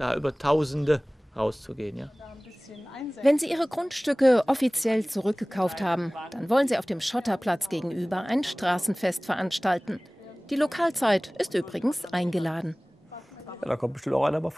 da über Tausende rauszugehen. Ja. Wenn Sie Ihre Grundstücke offiziell zurückgekauft haben, dann wollen Sie auf dem Schotterplatz gegenüber ein Straßenfest veranstalten. Die Lokalzeit ist übrigens eingeladen. Ja, da kommt bestimmt auch einer mal